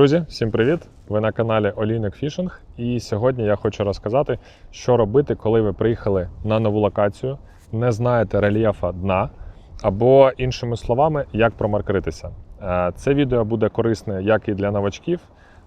Друзі, всім привіт! Ви на каналі Олійник Фішинг. І сьогодні я хочу розказати, що робити, коли ви приїхали на нову локацію, не знаєте рельєфа дна, або, іншими словами, як промаркеритися. Е, Це відео буде корисне як і для новачків,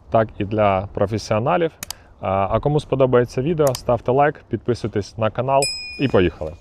так і для професіоналів. Е, А кому сподобається відео, ставте лайк, підписуйтесь на канал і поїхали.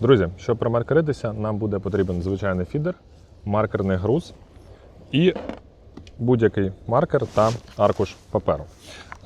Друзі, щоб промаркеритися, нам буде потрібен звичайний фідер, маркерний груз і будь-який маркер та аркуш паперу.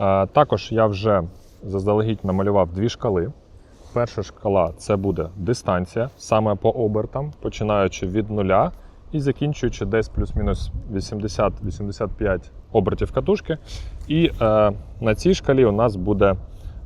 Е, Також я вже заздалегідь намалював дві шкали. Перша шкала це буде дистанція саме по обертам, починаючи від нуля і закінчуючи десь плюс-мінус 80-85 обертів катушки. І е, на цій шкалі у нас буде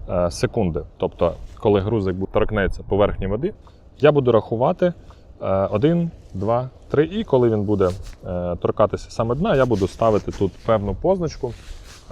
е, секунди. Тобто, коли грузик торкнеться поверхні води, я буду рахувати е, 1, 2, 3. І коли він буде е, торкатися саме дна, я буду ставити тут певну позначку.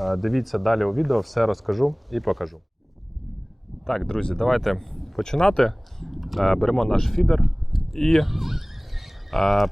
Е, Дивіться далі у відео, все розкажу і покажу. Так, друзі, давайте починати. Беремо наш фідер і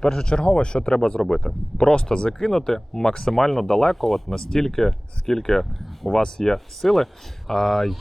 першочергово, що треба зробити? Просто закинути максимально далеко, от настільки, скільки у вас є сили.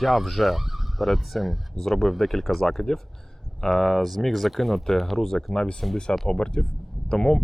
Я вже перед цим зробив декілька закидів. Е, Зміг закинути грузик на 80 обертів. Тому,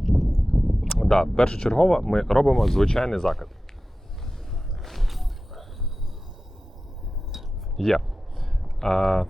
да, першочергово ми робимо звичайний закид. Є. Е,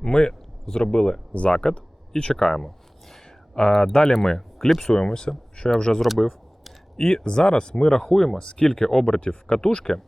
Ми зробили закид і чекаємо. Е, Далі ми кліпсуємося, що я вже зробив. І зараз ми рахуємо, скільки обертів катушки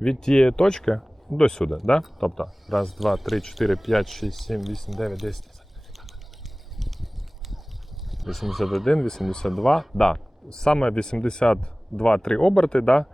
від тієї точки до сюди. Да? Тобто, раз, два, три, чотири, п'ять, шість, сім, вісім, дев'ять, десять. 81, 82. Да. Саме 82-3 оберти. Да.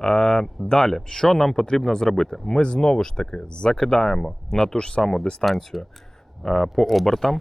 Е, далі, що нам потрібно зробити? Ми знову ж таки закидаємо на ту ж саму дистанцію е, по обертам.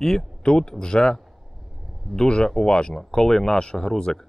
І тут вже дуже уважно, коли наш грузик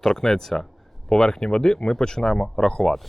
торкнеться поверхні води, ми починаємо рахувати.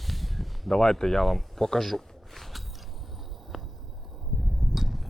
Давайте я вам покажу.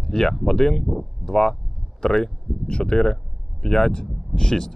Є 1, 2, 3, 4, 5, 6.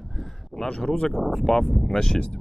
Наш грузик впав на 6.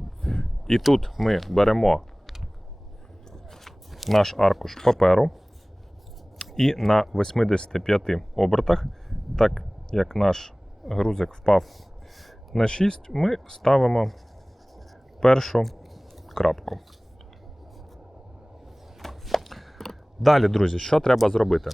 І тут ми беремо наш аркуш паперу і на 85 обертах, так як наш грузик впав на 6, ми ставимо першу крапку. Далі, друзі, що треба зробити?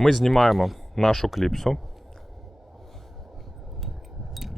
Ми знімаємо нашу кліпсу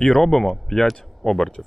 і робимо 5 обертів.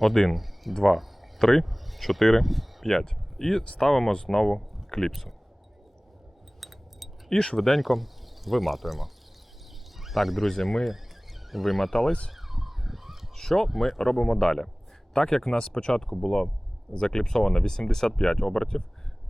1, 2, 3, 4, 5. І ставимо знову кліпсу. І швиденько виматуємо. Так, друзі, ми вимотались. Що ми робимо далі? Так як в нас спочатку було закліпсовано 85 обертів,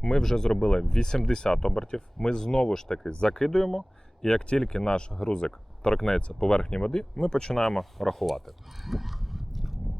ми вже зробили 80 обертів. Ми знову ж таки закидуємо, і як тільки наш грузик торкнеться поверхні води, ми починаємо рахувати.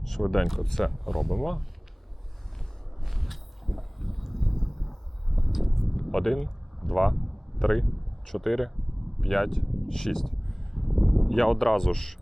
Швиденько це робимо. Один, два, три, чотири, п'ять, шість. Я одразу ж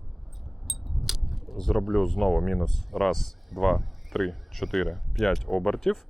зроблю знову мінус. Раз, два, три, чотири, п'ять обертів.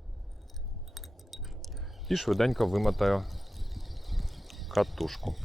І швиденько вимотаю катушку.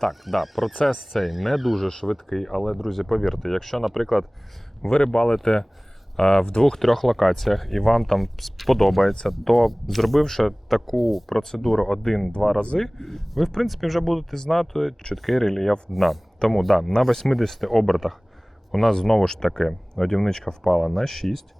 Так, да, процес цей не дуже швидкий, але, друзі, повірте, якщо, наприклад, ви рибалите е, в двох-трьох локаціях і вам там сподобається, то зробивши таку процедуру один-два рази, ви, в принципі, вже будете знати чіткий рельєф дна. Тому да, на 80 обертах у нас знову ж таки годівничка впала на 6,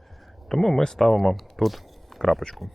тому ми ставимо тут крапочку.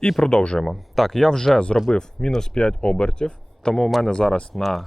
І продовжуємо. Так, я вже зробив мінус 5 обертів, тому у мене зараз на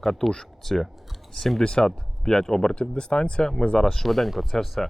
катушці 75 обертів дистанція. Ми зараз швиденько це все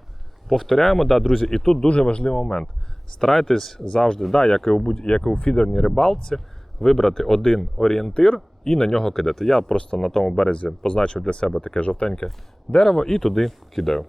повторяємо. Да, друзі, і тут дуже важливий момент. Старайтесь завжди, да, як і у, як і у фідерній рибалці, вибрати один орієнтир і на нього кидати. Я просто на тому березі позначив для себе таке жовтеньке дерево і туди кидаю.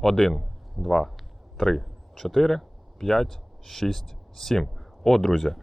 Один, два, три, чотири, п'ять, шість, сім. О, друзі,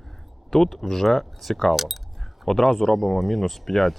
тут вже цікаво. Одразу робимо мінус 5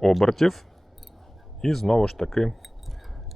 обертів І знову ж таки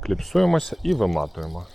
кліпсуємося і виматуємо.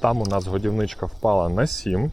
Там у нас годівничка впала на 7.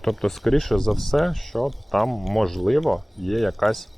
Тобто, скоріше за все, що там, можливо, є якась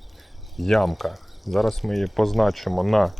ямка. Зараз ми її позначимо на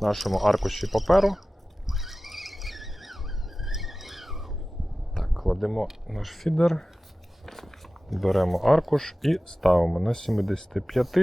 нашому аркуші паперу. Так, кладемо наш фідер, беремо аркуш і ставимо на 75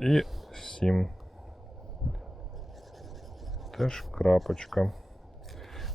і 7. Теж крапочка.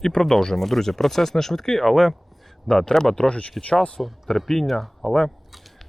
І продовжуємо. Друзі, процес не швидкий, але да, треба трошечки часу, терпіння, але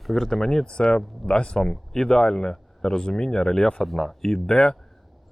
повірте мені, це дасть вам ідеальне розуміння рельєфа дна. І де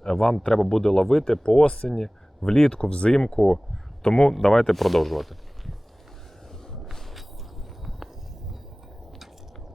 вам треба буде ловити по осені, влітку, взимку. Тому давайте продовжувати.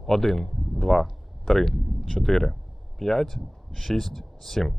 Один, два, три, чотири, п'ять, шість, сім.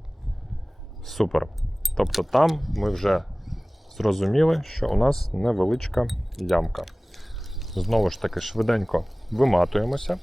Супер. Тобто там ми вже зрозуміли, що у нас невеличка ямка. Знову ж таки, швиденько виматуємося.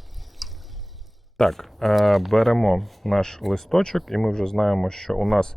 Так, е, беремо наш листочок, і ми вже знаємо, що у нас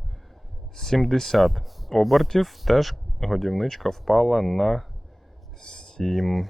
70 обертів, теж годівничка впала на 7.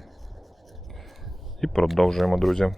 І продовжуємо, друзі.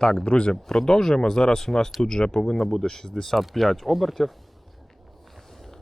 Так, друзі, продовжуємо. Зараз у нас тут вже повинно бути 65 обертів.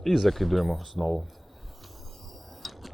І закидуємо знову.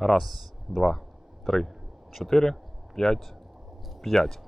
Раз, два, три, чотири, п'ять, п'ять.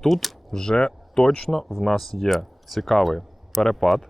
Тут вже точно в нас є цікавий перепад.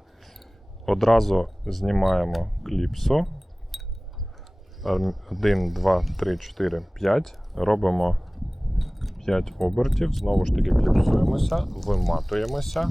Одразу знімаємо кліпсу. Один, два, три, чотири, п'ять. Робимо 5 обертів. Знову ж таки кліпсуємося, виматуємося.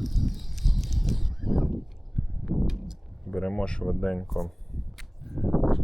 Беремо швиденько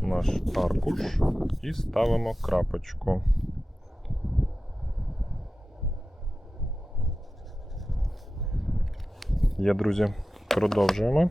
наш аркуш і ставимо крапочку. Є, друзі, продовжуємо.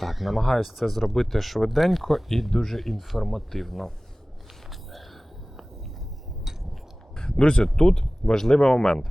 Так, намагаюсь це зробити швиденько і дуже інформативно. Друзі, тут важливий момент.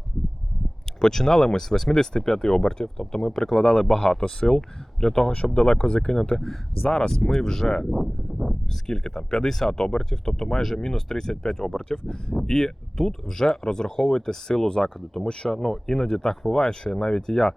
Починали ми з 85 обертів, тобто ми прикладали багато сил для того, щоб далеко закинути. Зараз ми вже скільки там 50 обертів, тобто майже мінус 35 обертів. І тут вже розраховуєте силу закиду, тому що ну, іноді так буває, що навіть я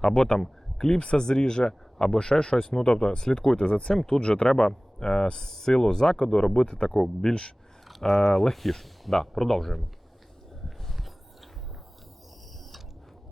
або там кліпса зріже, або ще щось. Ну тобто слідкуйте за цим. Тут же треба е, силу закиду робити таку більш е, легкішу. Да, продовжуємо.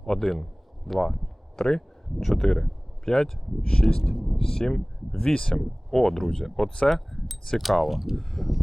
Один, два, три, чотири, п'ять, шість, сім, вісім. О, друзі, оце цікаво.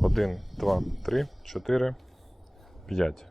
Один, два, три, чотири, п'ять.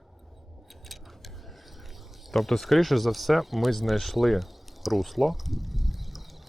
Тобто, скоріше за все, ми знайшли русло.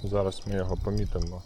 Зараз ми його помітимо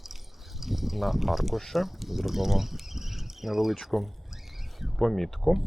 на аркуші. Зробимо невеличку помітку.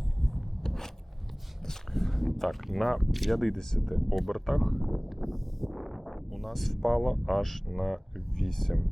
Так, на 50 обертах у нас впало аж на 8.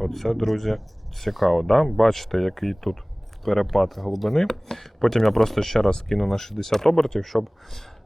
Оце, друзі, цікаво, да? Бачите, який тут перепад глибини. Потім я просто ще раз кину на 60 обертів, щоб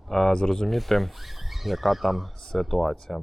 а, зрозуміти, яка там ситуація.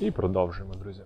І продовжуємо, друзі.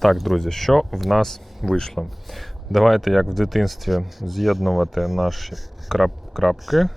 Так, друзі, що в нас вийшло? Давайте, як в дитинстві, з'єднувати наші крап крапки.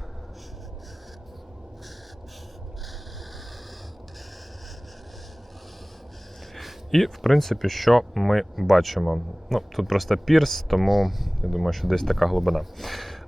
І, в принципі, що ми бачимо? Ну, Тут просто пірс, тому я думаю, що десь така глибина.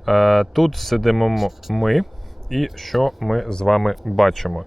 Е, Тут сидимо ми, і що ми з вами бачимо?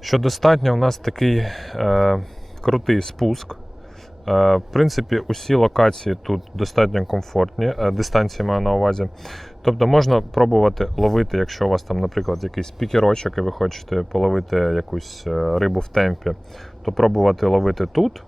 Що достатньо у нас такий е, крутий спуск. Е, В принципі, усі локації тут достатньо комфортні, е, дистанції маю на увазі. Тобто можна пробувати ловити, якщо у вас там, наприклад, якийсь пікерочок, і ви хочете половити якусь е, рибу в темпі, то пробувати ловити тут.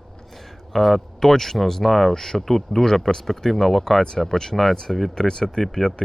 Точно знаю, що тут дуже перспективна локація, починається від 35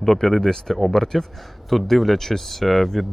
до 50 обертів. Тут дивлячись від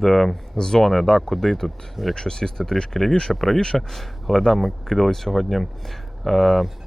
зони, да, куди тут, якщо сісти трішки лівіше, правіше. Але да, ми кидали сьогодні,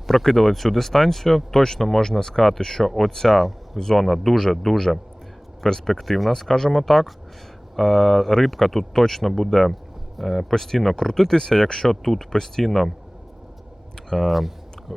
прокидали цю дистанцію. Точно можна сказати, що оця зона дуже-дуже перспективна, скажімо так. Е, рибка тут точно буде е, постійно крутитися. Якщо тут постійно е,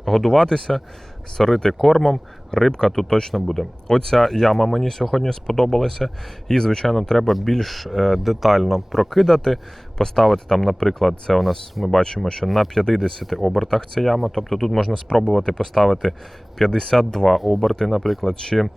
годуватися, сорити кормом, рибка тут точно буде. Оця яма мені сьогодні сподобалася. Її, звичайно, треба більш е, детально прокидати, поставити там, наприклад, це у нас ми бачимо, що на 50 обертах ця яма. Тобто тут можна спробувати поставити 52 оберти, наприклад, чи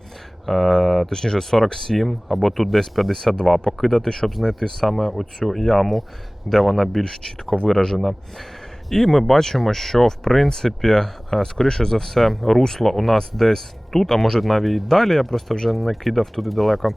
е, точніше 47, або тут десь 52 покидати, щоб знайти саме оцю яму, де вона більш чітко виражена. І ми бачимо, що в принципі, е, скоріше за все, русло у нас десь тут, а може навіть і далі. Я просто вже не кидав туди далеко.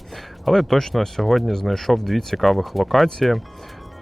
Але точно сьогодні знайшов дві цікавих локації.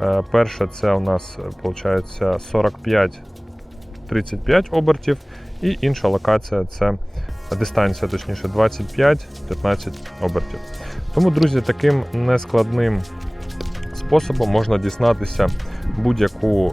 Е, Перша це у нас виходить 45-35 обертів, і інша локація це дистанція, точніше 25-15 обертів. Тому, друзі, таким нескладним способом можна дізнатися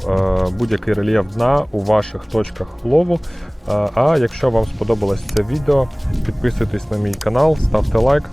е, будь-який рельєф дна у ваших точках лову. Е, А якщо вам сподобалось це відео, підписуйтесь на мій канал, ставте лайк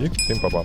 і всім па-па!